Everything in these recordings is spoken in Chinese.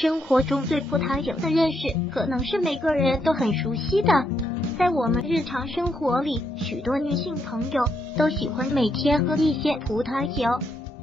生活中对葡萄酒的认识可能是每个人都很熟悉的。在我们日常生活里，许多女性朋友都喜欢每天喝一些葡萄酒，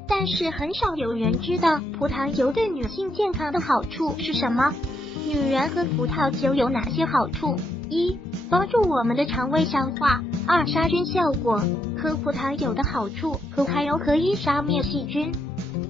但是很少有人知道葡萄酒对女性健康的好处是什么。女人喝葡萄酒有哪些好处？一、帮助我们的肠胃消化；二、杀菌效果。喝葡萄酒的好处可还有可以杀灭细菌。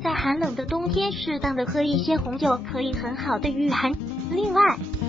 在寒冷的冬天，适当的喝一些红酒可以很好的御寒。另外，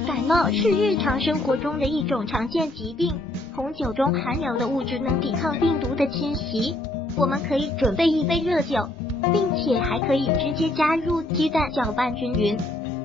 感冒是日常生活中的一种常见疾病，红酒中含有的物质能抵抗病毒的侵袭。我们可以准备一杯热酒，并且还可以直接加入鸡蛋搅拌均匀，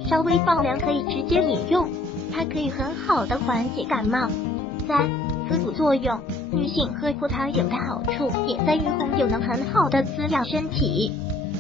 稍微放凉可以直接饮用，它可以很好的缓解感冒。三、滋补作用，女性喝葡萄酒的好处也在于红酒能很好的滋养身体。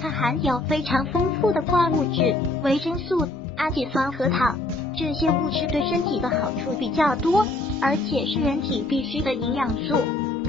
它含有非常丰富的矿物质、维生素、氨基酸和糖，这些物质对身体的好处比较多，而且是人体必需的营养素，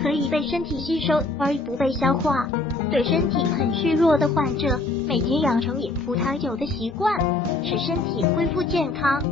可以被身体吸收而不被消化。对身体很虚弱的患者，每天养成饮葡萄酒的习惯，使身体恢复健康。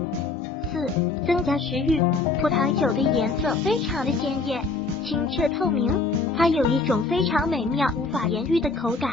四、增加食欲。葡萄酒的颜色非常的鲜艳、清澈透明，它有一种非常美妙、无法言喻的口感。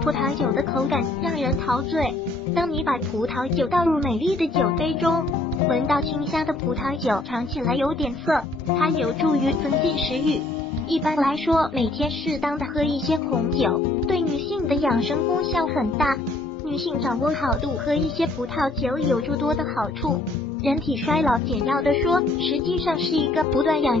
葡萄酒的口感让人陶醉。当你把葡萄酒倒入美丽的酒杯中，闻到清香的葡萄酒，尝起来有点涩，它有助于增进食欲。一般来说，每天适当的喝一些红酒，对女性的养生功效很大。女性掌握好度，喝一些葡萄酒有诸多的好处。人体衰老，简要的说，实际上是一个不断氧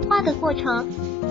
化的过程。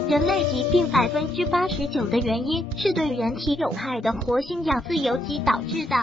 人类疾病百分之八十九的原因是对人体有害的活性氧自由基导致的。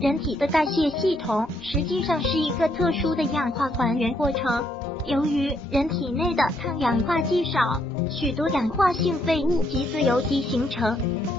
人体的代谢系统实际上是一个特殊的氧化还原过程。由于人体内的抗氧化剂少，许多氧化性废物及自由基形成。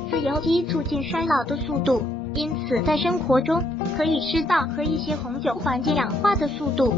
自由基促进衰老的速度，因此在生活中可以适当喝一些红酒，缓解氧化的速度。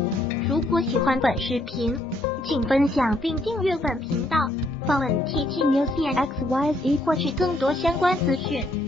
如果喜欢本视频，请分享并订阅本频道。访问 T T News X Y Z 获取更多相关资讯。